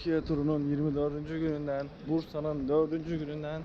Türkiye turunun 24. gününden, Bursa'nın 4. gününden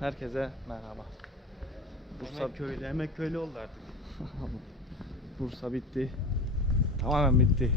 herkese merhaba. Bursa, Emek köylü, emek köylü oldu artık. Bursa bitti. Tamamen bitti.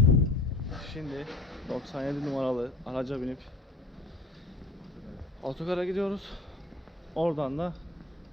Şimdi 97 numaralı araca binip otogara gidiyoruz. Oradan da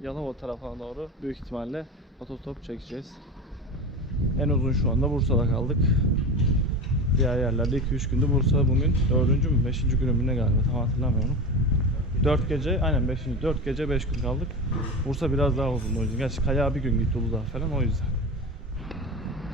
Yalova tarafına doğru büyük ihtimalle otostop çekeceğiz. En uzun şu anda Bursa'da kaldık. Diğer yerlerde 2-3 gündü. Bursa bugün 4. mü 5. günü mü ne galiba tam hatırlamıyorum. 4 gece aynen 5. 4 gece 5 gün kaldık. Bursa biraz daha uzun o yüzden. Gerçi Kaya bir gün gitti Uludağ falan o yüzden.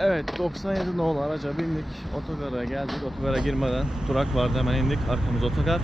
Evet 97 nolu araca bindik. Otogara geldik. Otogara girmeden durak vardı hemen indik. Arkamız otogar.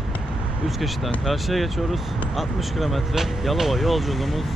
Üst geçitten karşıya geçiyoruz. 60 kilometre Yalova yolculuğumuz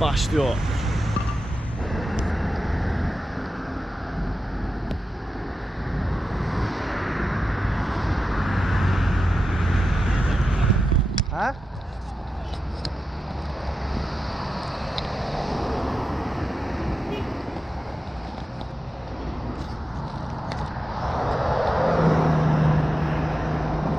başlıyor.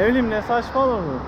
Ne bileyim ne saçma olur bu.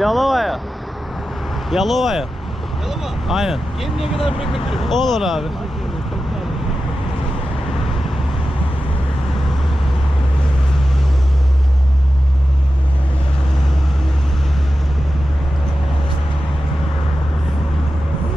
Yalova'ya. Yalova'ya. Yalama, Aynen. Gemliğe kadar bırakabilirim. Olur abi.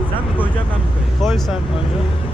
Sen mi koyacaksın ben mi koyayım? Koy sen önce.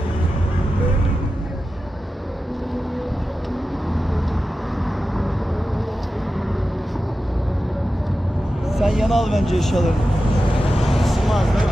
Sen yana al bence eşyalarını. Sığmaz değil mi?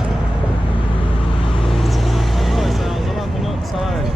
Koy sen o zaman bunu sana vereyim.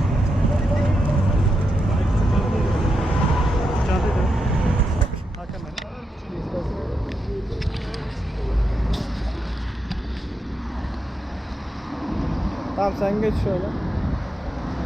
Tamam sen geç şöyle.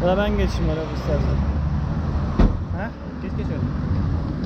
Ya da ben geçeyim oraya istersen. He? Geç geç öyle.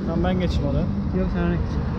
Tamam ben geçeyim oraya. Yok sen öne geç.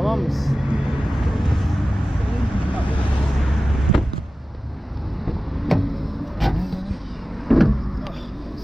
Tamam mısın?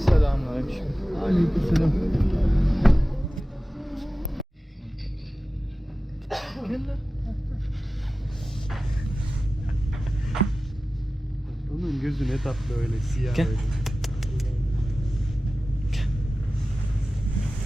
Selamünaleyküm. Aleykümselam. Onun gözü ne tatlı öyle siyah Gel. öyle.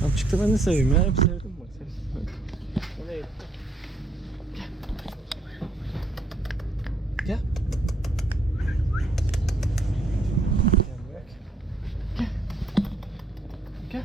Tamam çıktı ben de seveyim ya. Hep sevdim bak seni. Nereye gitti? Gel. Gel. Gel bırak. Gel.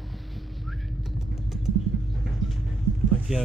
Gel.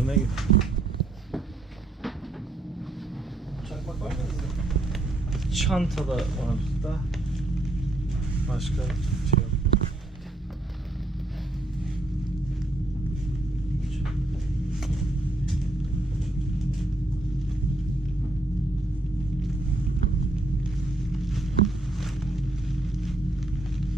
Çakmak var mı? Çantada var da. Başka şey yok.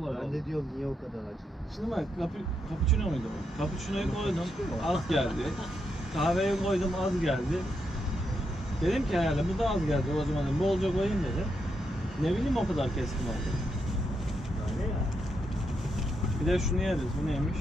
Dolayı. Ben de diyorum niye o kadar acı? Şimdi bak kapu, cappuccino muydu bu? Cappuccino'yu koydum az geldi. Kahveyi koydum az geldi. Dedim ki herhalde bu da az geldi o zaman dedim, bolca koyayım dedim. Ne bileyim o kadar keskin oldu. Bir de şunu yeriz. Bu neymiş?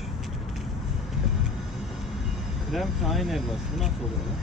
Krem tahin helvası. Bu nasıl oluyor lan?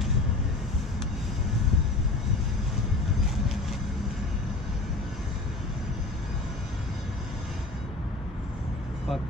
Bak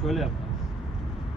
şöyle yapar.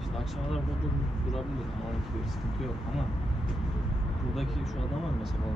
İşte akşama kadar burada dur, durabilir ama bir sıkıntı yok ama buradaki şu adam var mesela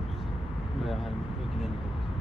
veya hani de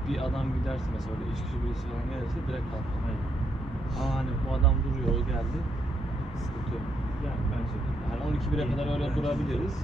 bir adam giderse mesela öyle üç kişi birisi falan gelirse direkt kalkamayız. Ama hani bu adam duruyor o geldi sıkıntı yok. Yani bence de. Yani 12 bire kadar öyle durabiliriz.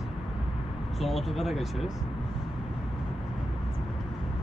Sonra otogara geçeriz.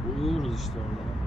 Uyuyoruz işte orada.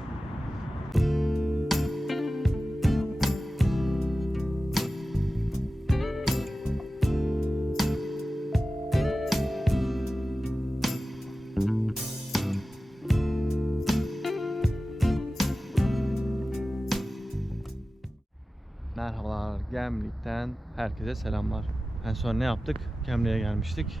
Merhabalar Gemlik'ten herkese selamlar. En son ne yaptık? Gemlik'e gelmiştik.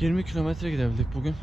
20 kilometre gidebildik bugün.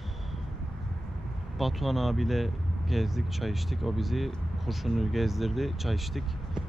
Batuhan abiyle gezdik, çay içtik. O bizi kurşunluyu gezdirdi, çay içtik.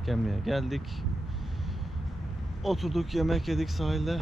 Gemlik'e geldik. Oturduk, yemek yedik sahilde.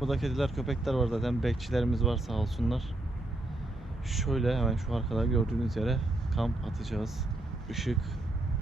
Burada kediler, köpekler var zaten. Bekçilerimiz var sağ olsunlar. Şöyle hemen şu arkada gördüğünüz yere kamp atacağız. Işık.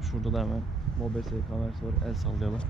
Şurada da hemen mobese kamerası var. El sallayalım.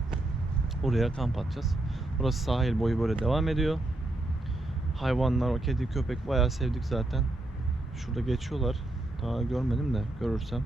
Oraya kamp atacağız. Burası sahil boyu böyle devam ediyor. Hayvanlar, o kedi, köpek bayağı sevdik zaten. Şurada geçiyorlar. Daha görmedim de görürsem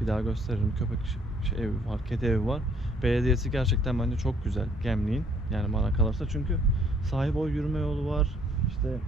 bir daha gösteririm. Köpek şey, evi var, kedi evi var. Belediyesi gerçekten bence çok güzel Gemliğin. Yani bana kalırsa çünkü sahil boyu yürüme yolu var. İşte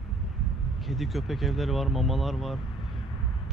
kedi köpek evleri var, mamalar var.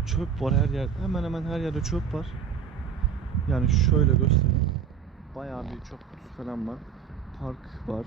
Çöp var her yer. Hemen hemen her yerde çöp var. Yani şöyle göstereyim. Bayağı bir kutusu falan var. Park var.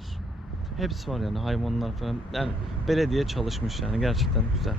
Hepsi var yani hayvanlar falan. Yani belediye çalışmış yani gerçekten güzel.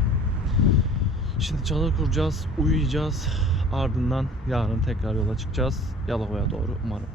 Şimdi çadır kuracağız, uyuyacağız. Ardından yarın tekrar yola çıkacağız. Yalova'ya doğru umarım.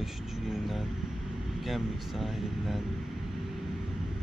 15. günden Gemlik sahilinden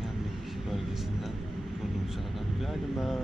Gemlik bölgesinden kurduğumuz çağdan günaydınlar.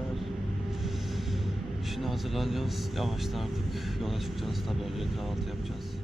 Şimdi hazırlanacağız. Yavaşla artık yola çıkacağız. Tabii önce kahvaltı yapacağız.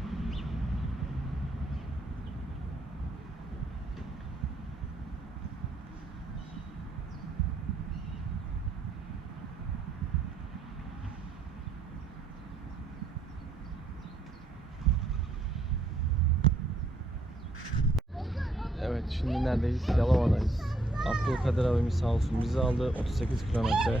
Şimdi neredeyiz? Yalova'dayız. Abdülkadir abimiz sağ olsun bizi aldı 38 kilometre.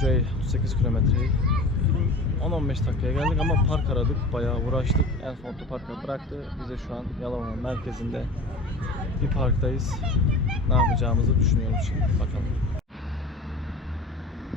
Süre 38 kilometreyi 10-15 dakikaya geldik ama park aradık. Bayağı uğraştık. En son otoparka bıraktı. Biz de şu an Yalova'nın merkezinde bir parktayız. Ne yapacağımızı düşünüyoruz şimdi. Bakalım.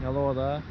Yalova'da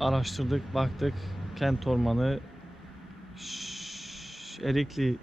araştırdık, baktık. Kent ormanı, Erikli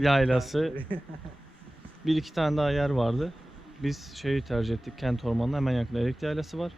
Yaylası. bir iki tane daha yer vardı. Biz şeyi tercih ettik. Kent Ormanı'nın hemen yakında Erikli Yaylası var.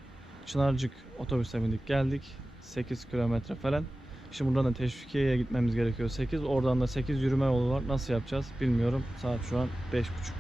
Çınarcık otobüse bindik geldik. 8 kilometre falan. Şimdi buradan da Teşvikiye'ye gitmemiz gerekiyor 8. Oradan da 8 yürüme yolu var. Nasıl yapacağız bilmiyorum. Saat şu an 5.30.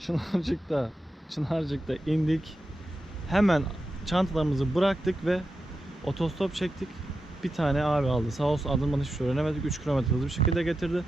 Çınarcık'ta Çınarcık'ta indik. Hemen çantalarımızı bıraktık ve otostop çektik. Bir tane abi aldı. Sağ olsun adından hiçbir şey öğrenemedik. 3 kilometre hızlı bir şekilde getirdi.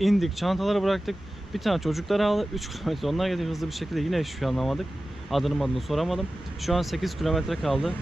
İndik çantaları bıraktık. Bir tane çocukları aldı. 3 kilometre onlar getirdi hızlı bir şekilde. Yine hiçbir şey anlamadık. Adını adını soramadım. Şu an 8 kilometre kaldı.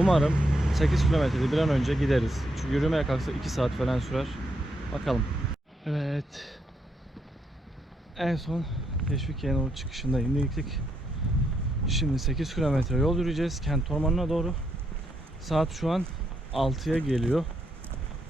Umarım 8 kilometrede bir an önce gideriz. Çünkü yürümeye kalksa 2 saat falan sürer. Bakalım. Evet. En son Teşvikiye'nin o çıkışında indik. Şimdi 8 kilometre yol yürüyeceğiz kent ormanına doğru. Saat şu an 6'ya geliyor.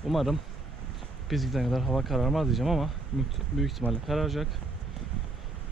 Umarım biz gidene kadar hava kararmaz diyeceğim ama büyük- ihtimalle kararacak.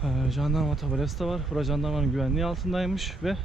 Ee, jandarma tabelası da var. Bura jandarmanın güvenliği altındaymış ve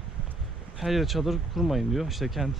her yere çadır kurmayın diyor. İşte kent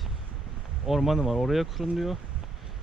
ormanı var oraya kurun diyor.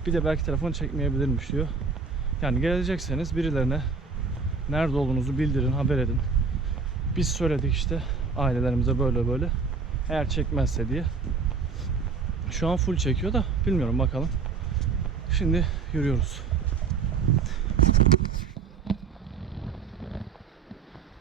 Bir de belki telefon çekmeyebilirmiş diyor. Yani gelecekseniz birilerine nerede olduğunuzu bildirin, haber edin. Biz söyledik işte ailelerimize böyle böyle. Eğer çekmezse diye. Şu an full çekiyor da bilmiyorum bakalım. Şimdi yürüyoruz.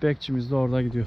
Bekçimiz de orada gidiyor.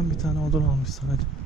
Lan bir tane odun almış sadece.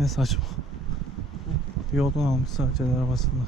Ne saçma. Yoldan almış sadece arabasında.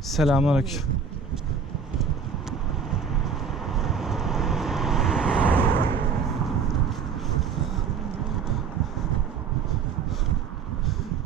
Selamünaleyküm.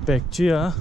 Bekçi ya.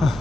Hah.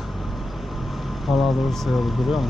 Hala doğrusu yolu duruyor mu?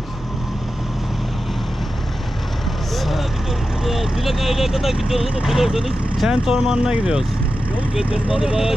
Dilek aileye kadar gidiyoruz ama bilerseniz Kent ormanına gidiyoruz. yol kent ormanı bayağı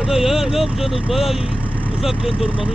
var. Da ya ne yapacaksınız bayağı uzak kent ormanı.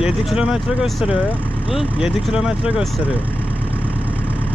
7 kilometre gösteriyor ya. Ha? 7 kilometre gösteriyor.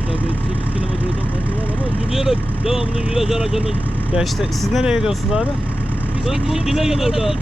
Tabii 8 kilometreden fazla var ama yürüyerek devamlı viraj aracını. Ya işte siz nereye gidiyorsunuz abi? Ben bu Dilek'in orada.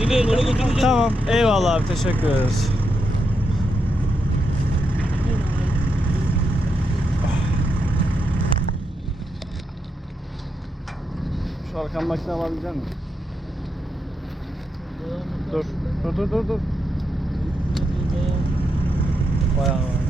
Dilek'in oraya götüreceğim. Tamam. Eyvallah abi teşekkür ederiz. Şu arkan makine alabilecek misin? Dur. Dur dur dur dur. Bayağı var ya.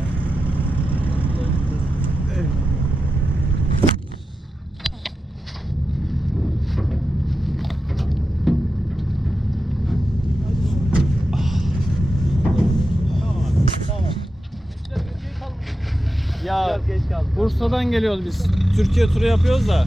Ya geç kaldım. Bursa'dan geliyoruz biz. Türkiye turu yapıyoruz da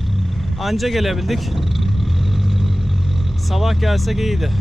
anca gelebildik. Sabah gelsek iyiydi.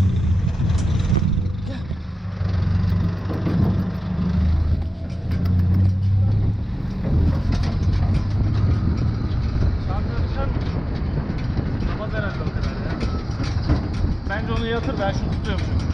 Bence onu yatır ben şunu tutuyorum çünkü.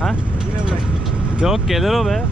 Ha? Yine bırak. Yok gelir o be.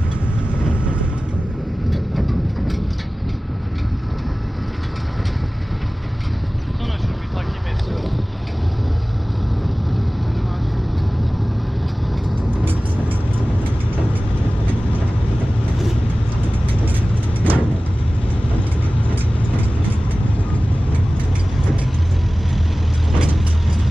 Tutsana şunu bir takayım esiyor.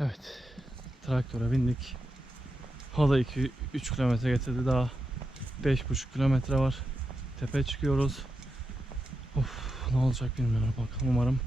Evet. Traktöre bindik. Da 2-3 kilometre getirdi daha. 5,5 kilometre var. Tepe çıkıyoruz. Of ne olacak bilmiyorum bakalım umarım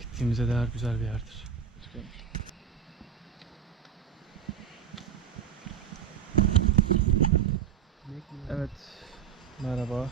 gittiğimize değer güzel bir yerdir. Evet. Merhaba.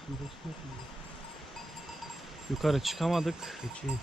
Yukarı çıkamadık. Geçeyim.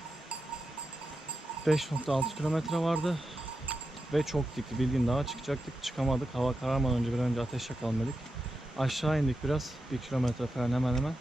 5.6 kilometre vardı ve çok dikti. Bildiğin dağa çıkacaktık. Çıkamadık. Hava kararmadan önce bir önce ateş yakalım dedik. Aşağı indik biraz. 1 kilometre falan hemen hemen.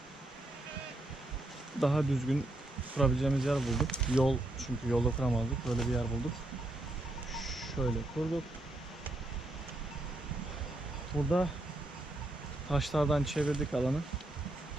Daha düzgün kurabileceğimiz yer bulduk. Yol çünkü yolda kuramazdık. Böyle bir yer bulduk. Şöyle kurduk. Burada taşlardan çevirdik alanı.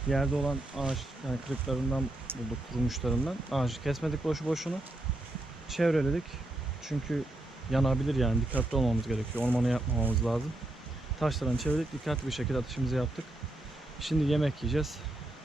Yerde olan ağaç yani kırıklarından bulduk, kurumuşlarından. Ağacı kesmedik boşu boşuna çevreledik. Çünkü yanabilir yani dikkatli olmamız gerekiyor. Ormanı yapmamamız lazım. Taşlarını çevirdik. Dikkatli bir şekilde atışımızı yaptık. Şimdi yemek yiyeceğiz.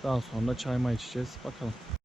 Daha sonra çay may içeceğiz. Bakalım.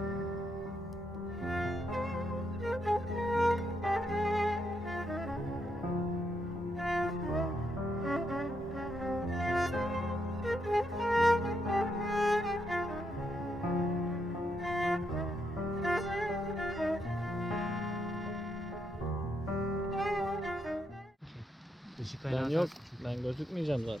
Ben yok. Ben gözükmeyeceğim zaten.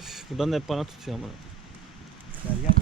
Üf, Buradan hep bana tutuyor ama. Gel gel.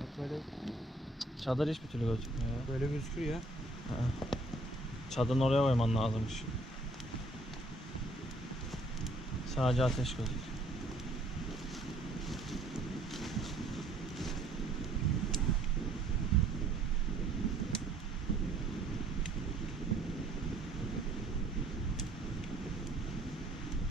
Bak böyle Çadır hiçbir türlü gözükmüyor ya. böyle gözükür ya. Çadırın oraya koyman lazımmış. Sadece ateş gözüküyor.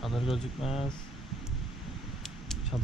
Çadır gözükmez.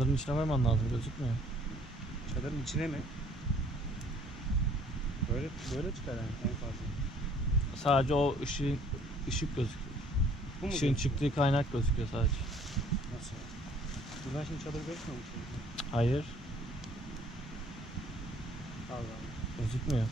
Çadırın içine koyman lazım gözükmüyor. Çadırın içine mi? Böyle böyle çıkar yani en fazla. Sadece o ışığın ışık gözüküyor. Bu mu? Işığın gözüküyor? çıktığı kaynak gözüküyor sadece. Nasıl? Buradan şimdi çadır gözükmüyor mu şimdi? Hayır, Allah Allah. gözükmüyor.